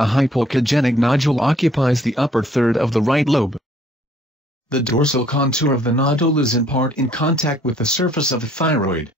A hypoechogenic nodule occupies the upper third of the right lobe. The dorsal contour of the nodule is in part in contact with the surface of the thyroid.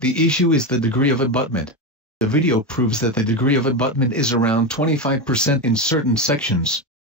The issue is the degree of abutment. The video proves that the degree of abutment is around 25% in certain sections.